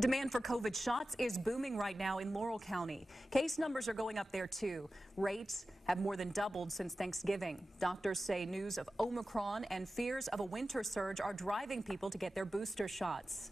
Demand for COVID shots is booming right now in Laurel County. Case numbers are going up there too. Rates have more than doubled since Thanksgiving. Doctors say news of Omicron and fears of a winter surge are driving people to get their booster shots.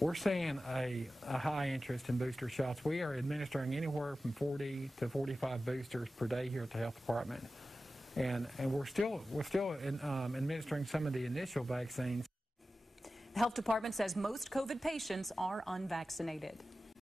We're seeing a, a, high interest in booster shots. We are administering anywhere from 40 to 45 boosters per day here at the health department, and and we're still we're still in, um, administering some of the initial vaccines. Health department says most COVID patients are unvaccinated.